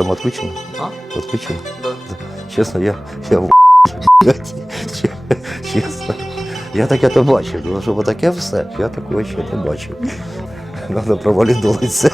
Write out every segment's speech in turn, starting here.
там отключено? А? Отключено? Да. Чесно, я, я в чесно. Я таке то бачив, тому що таке все, я такого ще не бачив. Треба провалідолити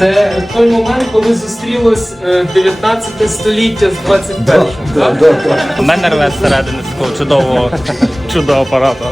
це. Той момент, коли зустрілось е, 19 століття з 21 так? У мене рве зсередини з такого чудового чудового апарату.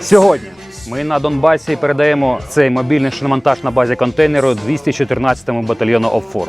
Сьогодні ми на Донбасі передаємо цей мобільний шиномонтаж на базі контейнеру 214-му батальйону ОПФОР.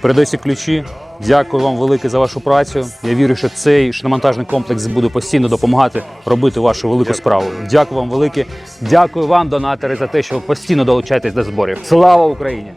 Передаю ці ключі. Дякую вам велике за вашу працю. Я вірю, що цей шиномонтажний комплекс буде постійно допомагати робити вашу велику справу. Дякую вам велике. Дякую вам, донатори, за те, що ви постійно долучаєтесь до зборів. Слава Україні!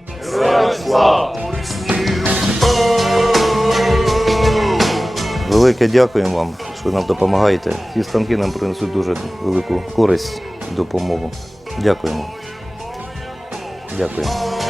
Велике дякуємо вам, що нам допомагаєте. Ці станки нам принесуть дуже велику користь і допомогу. Дякуємо. Дякуємо.